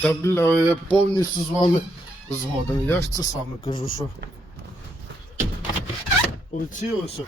Та бля, я повністю з вами згоден. Я ж це саме кажу, що. Оці ось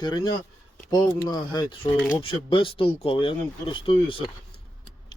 херня повна геть, що взагалі безтолково. Я ним користуюся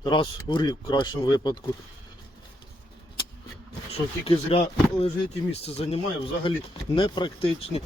раз у рік в кращому випадку. Що тільки зря лежить і місце займає, взагалі непрактичні.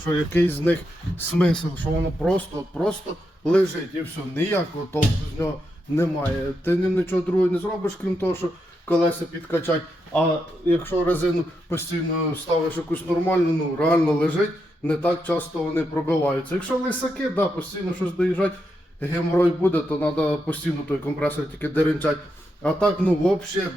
Що який з них смисл, що воно просто, просто лежить і все, ніякого толку з нього немає. Ти ним нічого другого не зробиш, крім того, що колеса підкачать. А якщо резину постійно ставиш якусь нормальну, ну реально лежить, не так часто вони пробиваються. Якщо лисаки, да, постійно щось доїжджать, геморой буде, то треба постійно той компресор тільки деренчать. А так, ну взагалі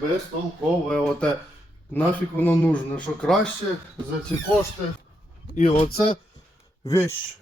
безтолкове. Оте. Нафіг воно нужно, що краще за ці кошти. І оце вещь.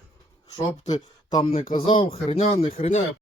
Щоб ти там не казав, херня, не херня.